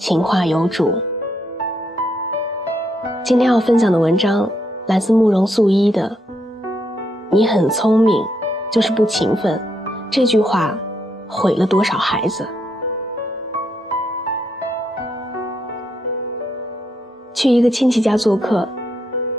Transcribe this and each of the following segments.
情话有主。今天要分享的文章来自慕容素一的“你很聪明，就是不勤奋”，这句话毁了多少孩子？去一个亲戚家做客，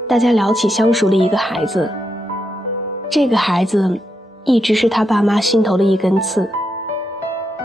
大家聊起相熟的一个孩子。这个孩子一直是他爸妈心头的一根刺，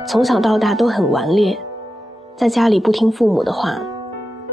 从小到大都很顽劣。在家里不听父母的话，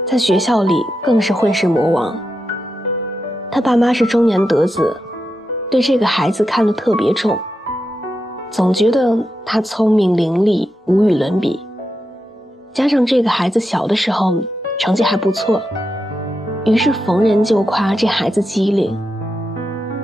在学校里更是混世魔王。他爸妈是中年得子，对这个孩子看得特别重，总觉得他聪明伶俐，无与伦比。加上这个孩子小的时候成绩还不错，于是逢人就夸这孩子机灵。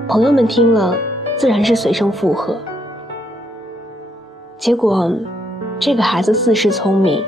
朋友们听了，自然是随声附和。结果，这个孩子自恃聪明。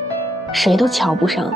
谁都瞧不上，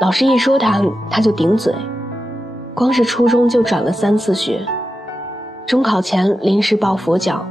老师一说他，他就顶嘴。光是初中就转了三次学，中考前临时抱佛脚，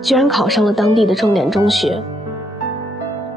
居然考上了当地的重点中学。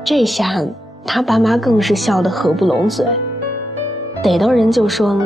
这下他爸妈更是笑得合不拢嘴，逮到人就说，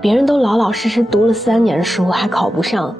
别人都老老实实读了三年书还考不上，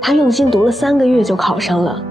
他用心读了三个月就考上了。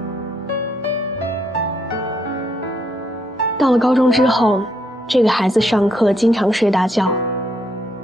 到了高中之后，这个孩子上课经常睡大觉，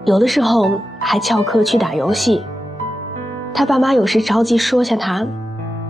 有的时候还翘课去打游戏。他爸妈有时着急说下他，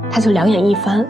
他就两眼一翻，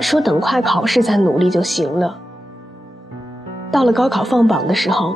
说等快考试再努力就行了。到了高考放榜的时候，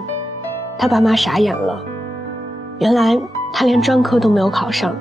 他爸妈傻眼了，原来他连专科都没有考上。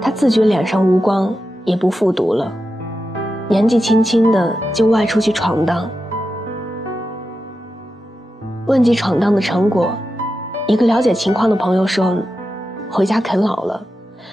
他自觉脸上无光，也不复读了。年纪轻轻的就外出去闯荡。问及闯荡的成果，一个了解情况的朋友说：“回家啃老了，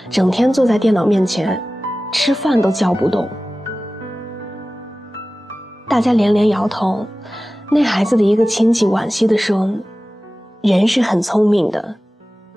整天坐在电脑面前，吃饭都叫不动。”大家连连摇头。那孩子的一个亲戚惋惜地说：“人是很聪明的，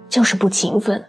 就是不勤奋。”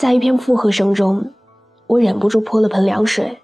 在一篇附和声中。我忍不住泼了盆凉水。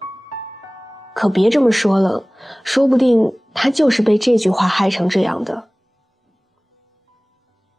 可别这么说了，说不定他就是被这句话害成这样的。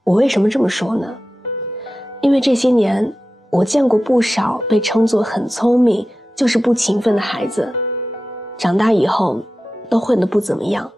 我为什么这么说呢？因为这些年我见过不少被称作很聪明就是不勤奋的孩子，长大以后都混得不怎么样。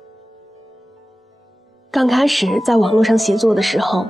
刚开始在网络上写作的时候，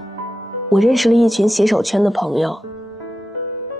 我认识了一群写手圈的朋友，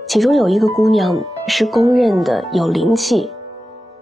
其中有一个姑娘。是公认的有灵气，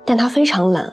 但她非常懒，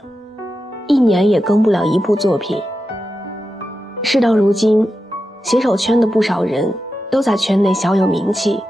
一年也更不了一部作品。事到如今，写手圈的不少人都在圈内小有名气，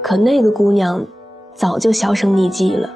可那个姑娘早就销声匿迹了，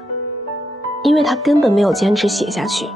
因为她根本没有坚持写下去。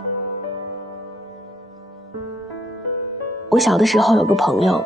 我小的时候有个朋友，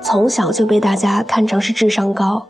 从小就被大家看成是智商高。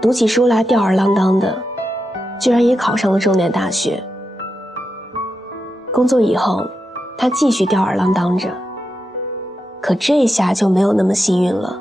读起书来吊儿郎当的，居然也考上了重点大学。工作以后，他继续吊儿郎当着。可这下就没有那么幸运了，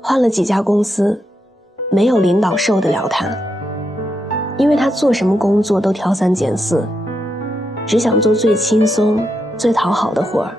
换了几家公司，没有领导受得了他，因为他做什么工作都挑三拣四，只想做最轻松、最讨好的活儿，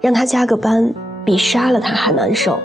让他加个班比杀了他还难受。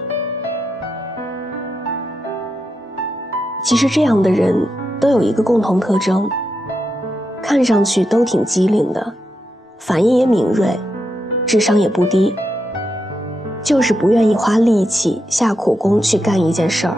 其实这样的人都有一个共同特征，看上去都挺机灵的，反应也敏锐，智商也不低，就是不愿意花力气下苦功去干一件事儿。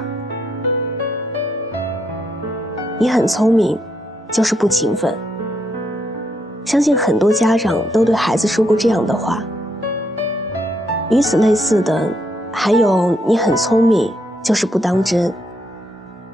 你很聪明，就是不勤奋。相信很多家长都对孩子说过这样的话。与此类似的，还有你很聪明，就是不当真。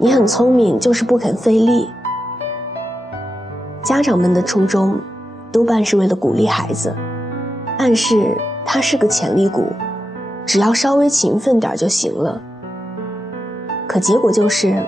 你很聪明，就是不肯费力。家长们的初衷，多半是为了鼓励孩子，暗示他是个潜力股，只要稍微勤奋点就行了。可结果就是，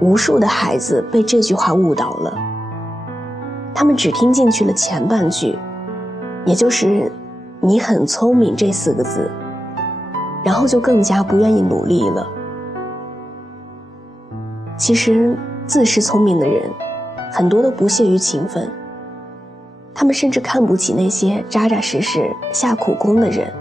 无数的孩子被这句话误导了，他们只听进去了前半句，也就是“你很聪明”这四个字，然后就更加不愿意努力了。其实，自恃聪明的人，很多都不屑于勤奋。他们甚至看不起那些扎扎实实下苦功的人。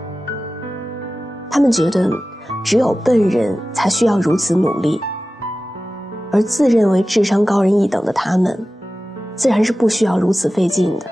他们觉得，只有笨人才需要如此努力，而自认为智商高人一等的他们，自然是不需要如此费劲的。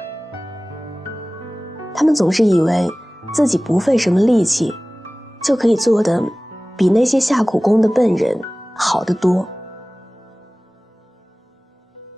他们总是以为自己不费什么力气，就可以做的比那些下苦功的笨人好得多。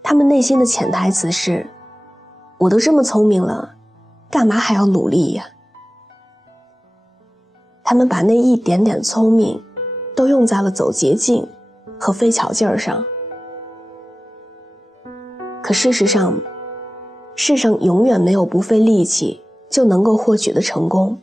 他们内心的潜台词是：“我都这么聪明了，干嘛还要努力呀？”他们把那一点点聪明，都用在了走捷径和费巧劲儿上。可事实上，世上永远没有不费力气就能够获取的成功。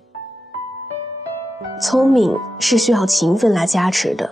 聪明是需要勤奋来加持的。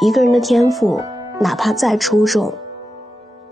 一个人的天赋。哪怕再出众，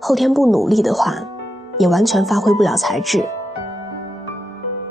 后天不努力的话，也完全发挥不了才智。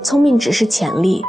聪明只是潜力，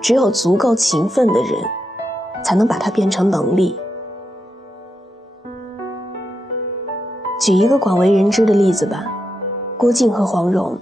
只有足够勤奋的人，才能把它变成能力。举一个广为人知的例子吧，郭靖和黄蓉。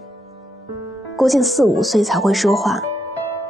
郭靖四五岁才会说话，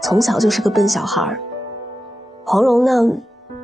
从小就是个笨小孩。黄蓉呢，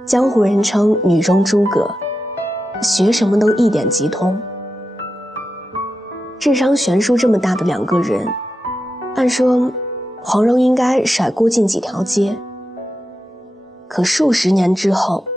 江湖人称女中诸葛。学什么都一点即通，智商悬殊这么大的两个人，按说黄蓉应该甩郭靖几条街。可数十年之后，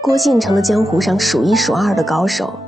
郭靖成了江湖上数一数二的高手，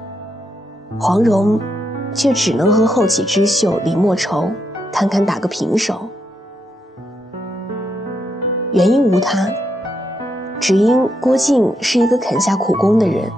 黄蓉却只能和后起之秀李莫愁堪堪打个平手。原因无他，只因郭靖是一个肯下苦功的人。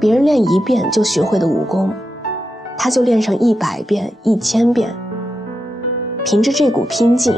别人练一遍就学会的武功，他就练上一百遍、一千遍。凭着这股拼劲，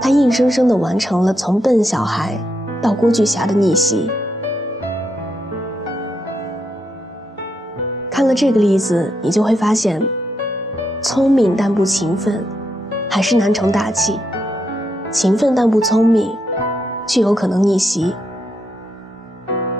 他硬生生地完成了从笨小孩到郭巨侠的逆袭。看了这个例子，你就会发现，聪明但不勤奋，还是难成大器；勤奋但不聪明，却有可能逆袭。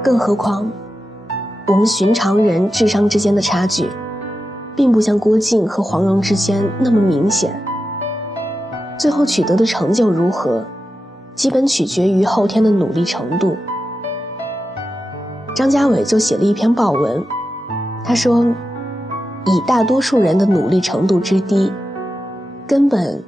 更何况。我们寻常人智商之间的差距，并不像郭靖和黄蓉之间那么明显。最后取得的成就如何，基本取决于后天的努力程度。张家伟就写了一篇报文，他说：“以大多数人的努力程度之低，根本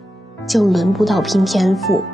就轮不到拼天赋。”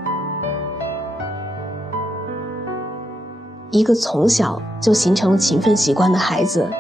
一个从小就形成了勤奋习惯的孩子，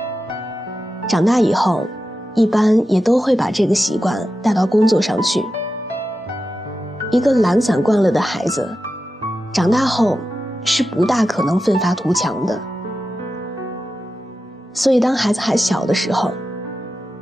长大以后，一般也都会把这个习惯带到工作上去。一个懒散惯了的孩子，长大后是不大可能奋发图强的。所以，当孩子还小的时候，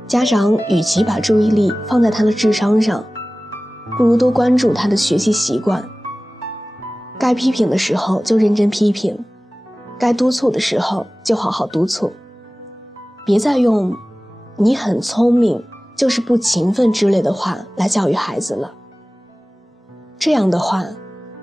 家长与其把注意力放在他的智商上，不如多关注他的学习习惯。该批评的时候就认真批评。该督促的时候就好好督促，别再用“你很聪明就是不勤奋”之类的话来教育孩子了。这样的话，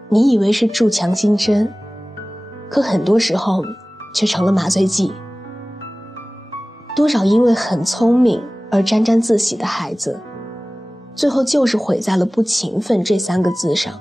你以为是助强心针，可很多时候却成了麻醉剂。多少因为很聪明而沾沾自喜的孩子，最后就是毁在了“不勤奋”这三个字上。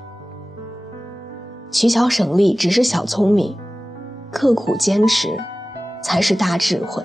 取巧省力只是小聪明。刻苦坚持，才是大智慧。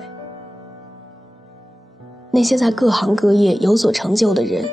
那些在各行各业有所成就的人，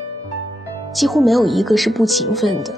几乎没有一个是不勤奋的。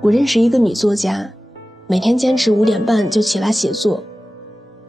我认识一个女作家，每天坚持五点半就起来写作，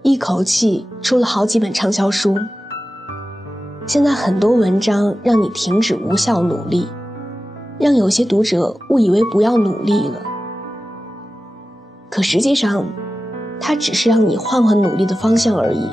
一口气出了好几本畅销书。现在很多文章让你停止无效努力，让有些读者误以为不要努力了。可实际上，它只是让你换换努力的方向而已。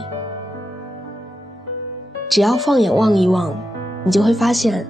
只要放眼望一望，你就会发现，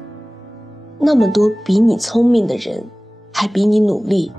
那么多比你聪明的人，还比你努力，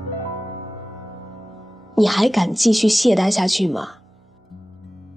你还敢继续懈怠下去吗？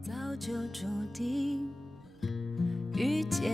早就注定遇见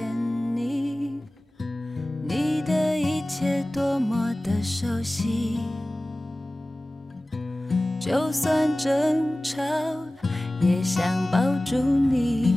你，你的一切多么的熟悉，就算争吵，也想抱住你。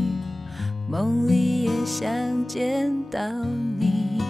梦里也想见到你，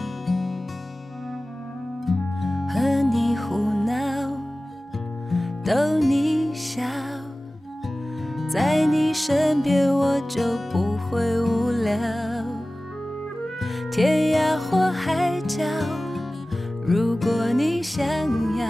和你胡闹，逗你笑，在你身边我就不会无聊。天涯或海角，如果你想要，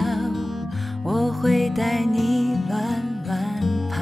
我会带你乱乱跑。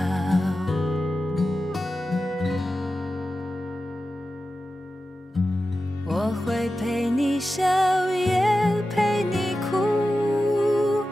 我会陪你笑，也陪你哭。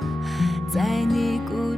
在你孤。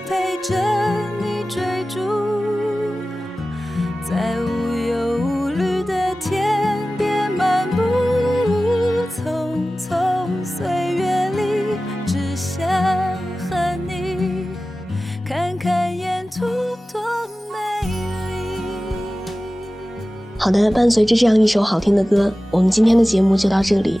好的，伴随着这样一首好听的歌，我们今天的节目就到这里。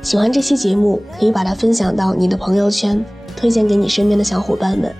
喜欢这期节目，可以把它分享到你的朋友圈，推荐给你身边的小伙伴们。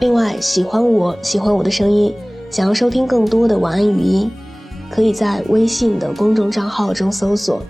另外，喜欢我喜欢我的声音，想要收听更多的晚安语音，可以在微信的公众账号中搜索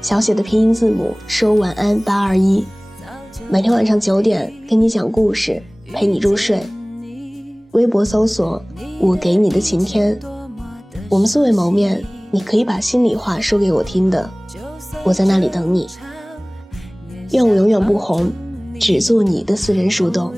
小写的拼音字母说晚安八二一，每天晚上九点跟你讲故事，陪你入睡。微博搜索我给你的晴天。我们素未谋面，你可以把心里话说给我听的，我在那里等你。愿我永远不红，只做你的私人树洞。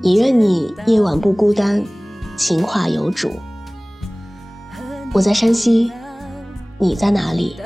也愿你夜晚不孤单，情话有主。我在山西，你在哪里？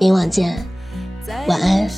明晚见，晚安。